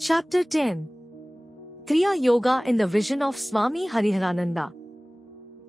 Chapter 10 Kriya Yoga in the Vision of Swami Hariharananda.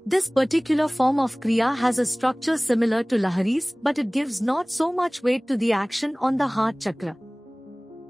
This particular form of Kriya has a structure similar to Lahiri's, but it gives not so much weight to the action on the heart chakra.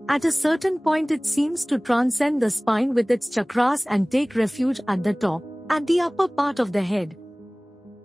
At a certain point, it seems to transcend the spine with its chakras and take refuge at the top, at the upper part of the head.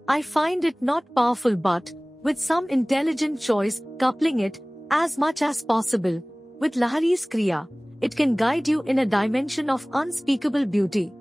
I find it not powerful but, with some intelligent choice, coupling it, as much as possible, with Lahiri's Kriya, it can guide you in a dimension of unspeakable beauty.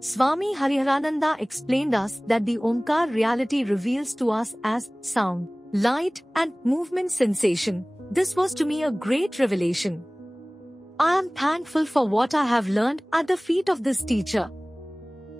Swami Hariharananda explained us that the Omkar reality reveals to us as sound, light, and movement sensation. This was to me a great revelation. I am thankful for what I have learned at the feet of this teacher.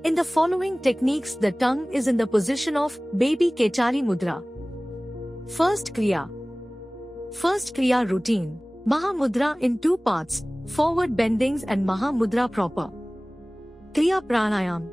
In the following techniques, the tongue is in the position of baby Kechari Mudra. First Kriya. First Kriya routine. Mahamudra in two parts, forward bendings and Mahamudra proper. Kriya Pranayam.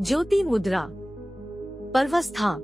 Jyoti Mudra. Paravastha.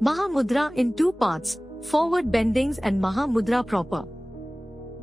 Mahamudra in two parts, forward bendings and Mahamudra proper.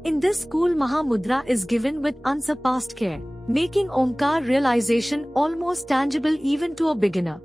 In this school Mahamudra is given with unsurpassed care, making Omkar realization almost tangible even to a beginner.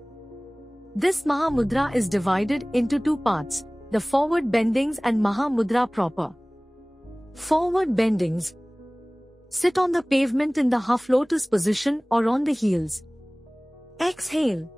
This Mahamudra is divided into two parts, the forward bendings and Mahamudra proper. Forward bendings. Sit on the pavement in the half lotus position or on the heels. Exhale.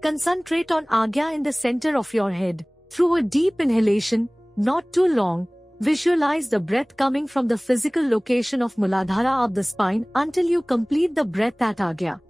Concentrate on Agya in the center of your head. Through a deep inhalation, not too long, visualize the breath coming from the physical location of Muladhara of the spine until you complete the breath at Agya.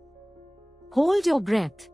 Hold your breath.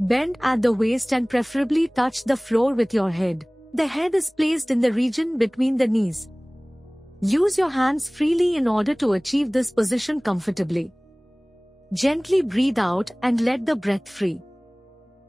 Bend at the waist and preferably touch the floor with your head. The head is placed in the region between the knees. Use your hands freely in order to achieve this position comfortably. Gently breathe out and let the breath free.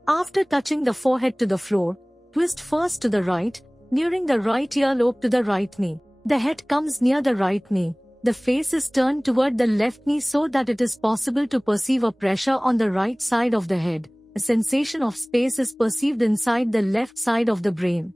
After touching the forehead to the floor, Twist first to the right, nearing the right earlobe to the right knee. The head comes near the right knee. The face is turned toward the left knee so that it is possible to perceive a pressure on the right side of the head. A sensation of space is perceived inside the left side of the brain.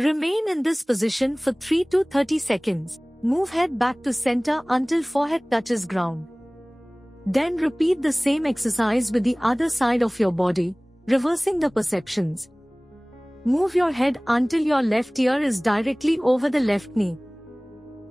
Remain in this position for 3 to 30 seconds. Move head back to center until forehead touches ground. Then repeat the same exercise with the other side of your body, reversing the perceptions. Move your head until your left ear is directly over the left knee.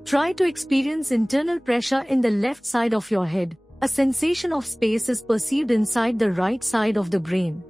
Try to experience internal pressure in the left side of your head. A sensation of space is perceived inside the right side of the brain.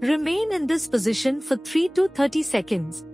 Remain in this position for 3 to 30 seconds.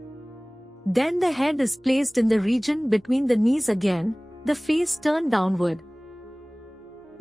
Then the head is placed in the region between the knees again, the face turned downward.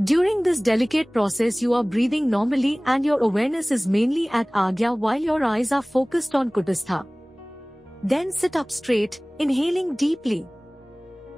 During this delicate process you are breathing normally and your awareness is mainly at Agya while your eyes are focused on Kutastha. Then sit up straight, inhaling deeply.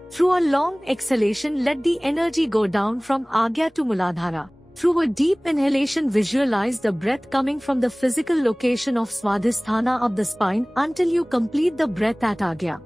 Through a long exhalation let the energy go down from Agya to Muladhara. Through a deep inhalation visualize the breath coming from the physical location of Swadhisthana of the spine until you complete the breath at Agya.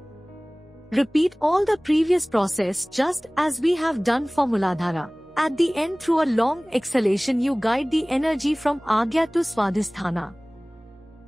Repeat all the previous process just as we have done for Muladhara. At the end through a long exhalation you guide the energy from Agya to Swadhisthana.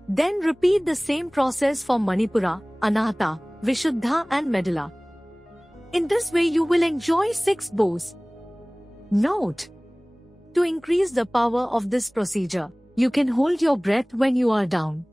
Then repeat the same process for Manipura, Anahata, Vishuddha and Medulla. In this way you will enjoy six bows. Note. To increase the power of this procedure, you can hold your breath when you are down.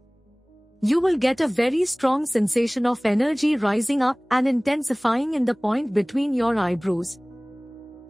You will get a very strong sensation of energy rising up and intensifying in the point between your eyebrows,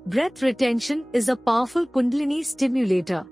Breath retention is a powerful Kundalini stimulator.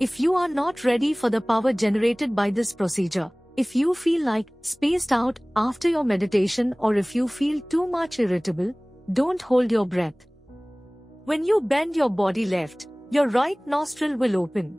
If you are not ready for the power generated by this procedure, if you feel like spaced out after your meditation or if you feel too much irritable, don't hold your breath. When you bend your body left, your right nostril will open.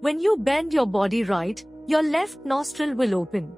When you bend your body right, your left nostril will open.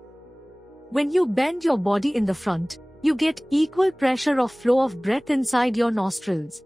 When you bend your body in the front, you get equal pressure of flow of breath inside your nostrils.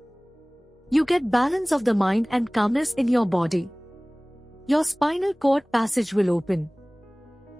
You get balance of the mind and calmness in your body. Your spinal cord passage will open.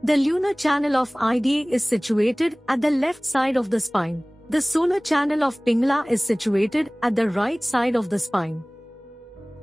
The lunar channel of IDA is situated at the left side of the spine. The solar channel of Pingala is situated at the right side of the spine.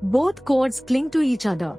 Both cords cling to each other.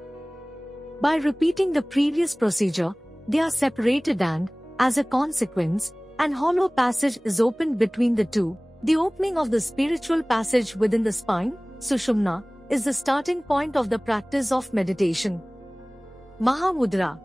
By repeating the previous procedure, they are separated and, as a consequence, and hollow passage is opened between the two. The opening of the spiritual passage within the spine, Sushumna, is the starting point of the practice of meditation. Mahamudra.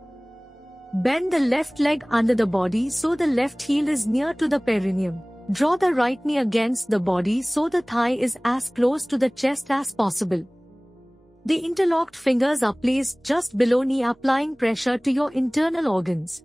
Bend the left leg under the body so the left heel is near to the perineum. Draw the right knee against the body so the thigh is as close to the chest as possible. The interlocked fingers are placed just below knee applying pressure to your internal organs.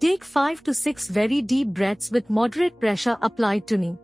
Take 5 to 6 very deep breaths with moderate pressure applied to knee.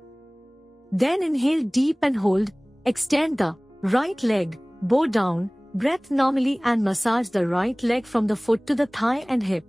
Then inhale deep and hold, extend the right leg, bow down, breath normally and massage the right leg from the foot to the thigh and hip.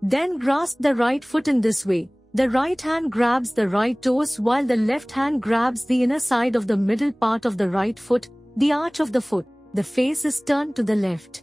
Then grasp the right foot in this way. The right hand grabs the right toes while the left hand grabs the inner side of the middle part of the right foot the arch of the foot, the face is turned to the left.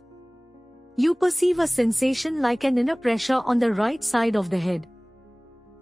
You perceive a sensation like an inner pressure on the right side of the head.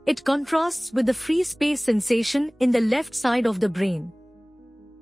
It contrasts with the free space sensation in the left side of the brain.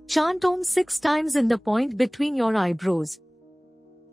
Chant Om six times in the point between your eyebrows.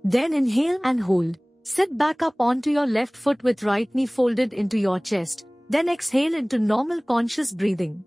Then inhale and hold. Sit back up onto your left foot with right knee folded into your chest. Then exhale into normal conscious breathing.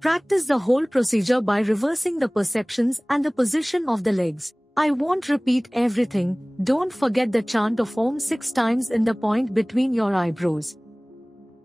Practice the whole procedure by reversing the perceptions and the position of the legs. I won't repeat everything, don't forget the chant of Om six times in the point between your eyebrows.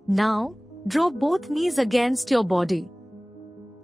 Now, draw both knees against your body.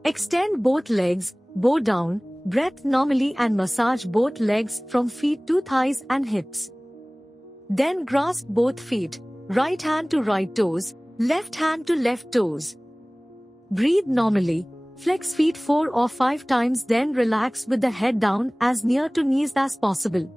Extend both legs, bow down, breath normally and massage both legs from feet to thighs and hips. Then grasp both feet, right hand to right toes, left hand to left toes. Breathe normally. Flex feet 4 or 5 times then relax with the head down as near to knees as possible.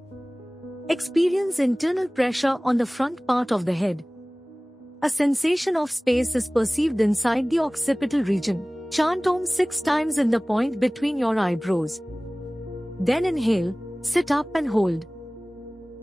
Experience internal pressure on the front part of the head. A sensation of space is perceived inside the occipital region. Chant Om 6 times in the point between your eyebrows. Then inhale, sit up and hold.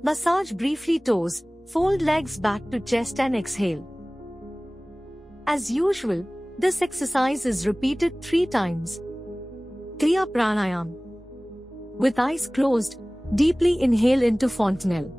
Massage briefly toes, fold legs back to chest and exhale. As usual, this exercise is repeated three times. Kriya Pranayam. With eyes closed, deeply inhale into fontanelle.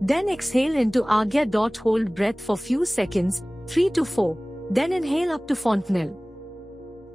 Then exhale into Agya. Hold breath for few seconds, 3 to 4. Then inhale up to fontanelle.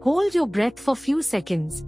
Hold your breath for few seconds.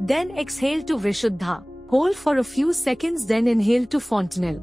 Then exhale to Vishuddha. Hold for a few seconds then inhale to fontanelle.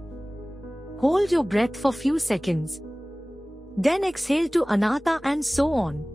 Hold your breath for few seconds. Then exhale to Anahata and so on.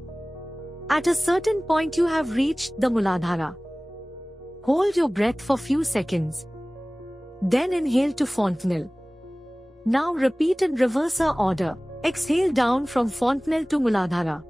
At a certain point you have reached the Muladhara. Hold your breath for few seconds. Then inhale to fontanelle. Now repeat in reverse order. Exhale down from fontanelle to Muladhara.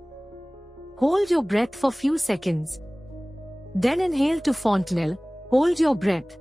Hold your breath for few seconds. Then inhale to fontanelle. Hold your breath.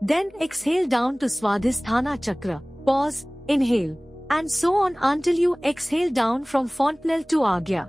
Then exhale down to Swadhisthana Chakra. Pause, inhale and so on until you exhale down from fontanelle to agya.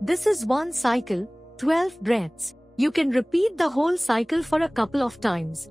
This is one cycle, 12 breaths. You can repeat the whole cycle for a couple of times.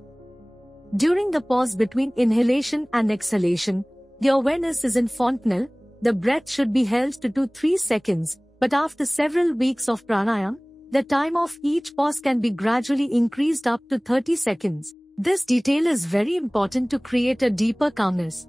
During the pause between inhalation and exhalation, the awareness is in fontanelle, the breath should be held to 2-3 seconds, but after several weeks of pranayam, the time of each pause can be gradually increased up to 30 seconds. This detail is very important to create a deeper calmness.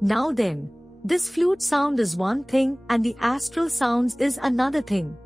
Now then, this flute sound is one thing and the astral sounds is another thing.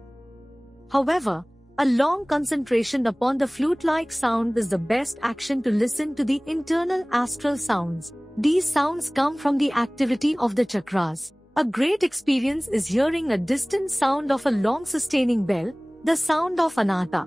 However, a long concentration upon the flute-like sound is the best action to listen to the internal astral sounds. These sounds come from the activity of the chakras. A great experience is hearing a distant sound of a long sustaining bell, the sound of anahata.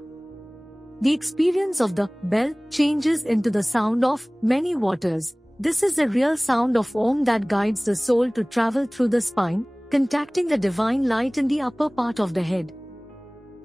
The experience of the bell changes into the sound of many waters, this is the real sound of Om that guides the soul to travel through the spine, contacting the divine light in the upper part of the head.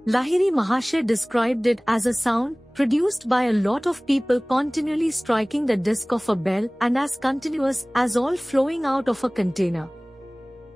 Lahiri Mahasaya described it as a sound produced by a lot of people continually striking the disc of a bell and as continuous as all flowing out of a container.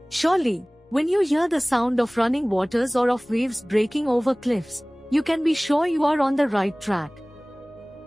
Surely, when you hear the sound of running waters or of waves breaking over cliffs, you can be sure you are on the right track.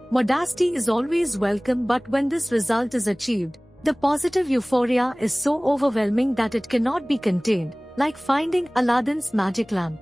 Modesty is always welcome but when this result is achieved, the positive euphoria is so overwhelming that it cannot be contained, like finding Aladdin's magic lamp.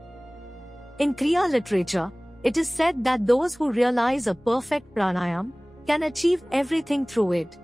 In Kriya literature, it is said that those who realize a perfect pranayam can achieve everything through it.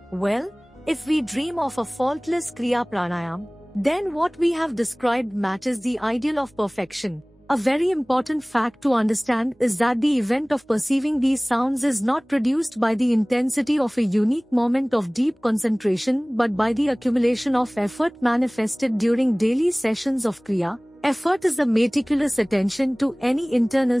Well, If we dream of a faultless Kriya Pranayam, then what we have described matches the ideal of perfection. A very important fact to understand is that the event of perceiving these sounds is not produced by the intensity of a unique moment of deep concentration but by the accumulation of effort manifested during daily sessions of Kriya. Effort is the meticulous attention to any internal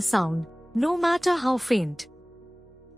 sound, no matter how faint.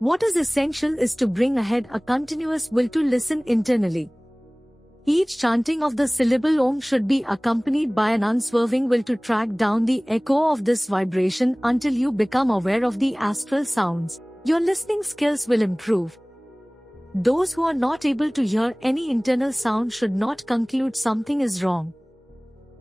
What is essential is to bring ahead a continuous will to listen internally. Each chanting of the syllable Om should be accompanied by an unswerving will to track down the echo of this vibration until you become aware of the astral sounds. Your listening skills will improve. Those who are not able to hear any internal sound should not conclude something is wrong.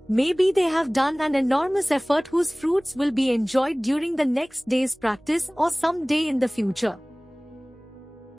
Maybe they have done an enormous effort whose fruits will be enjoyed during the next day's practice or some day in the future.